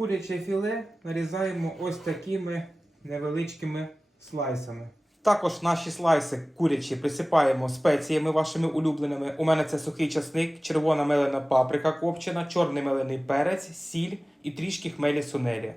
Куряче філе нарізаємо ось такими невеличкими слайсами. Також наші слайси курячі присипаємо спеціями вашими улюбленими. У мене це сухий часник, червона мелена паприка копчена, чорний мелений перець, сіль і трішки хмелі сунелі.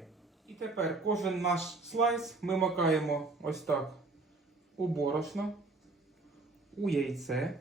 І тепер кожен наш слайс ми макаємо ось так у борошно, у яйце.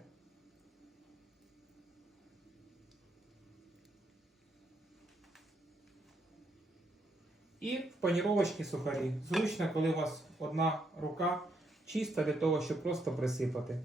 І паніровочні сухарі. Зручно, коли у вас одна рука чиста для того, щоб просто присипати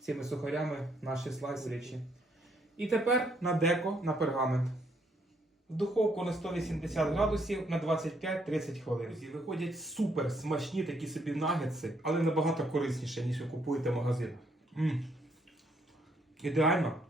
цими сухарями наші слайсерічі. І тепер на деко на пергамент. В духовку на 180 градусів на 25-30 хвилин. Друзі, Виходять супер смачні такі собі нагетси, але набагато корисніше, ніж ви купуєте в магазинах. Ідеально.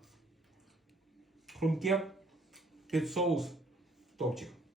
Хрумке під соус топчик.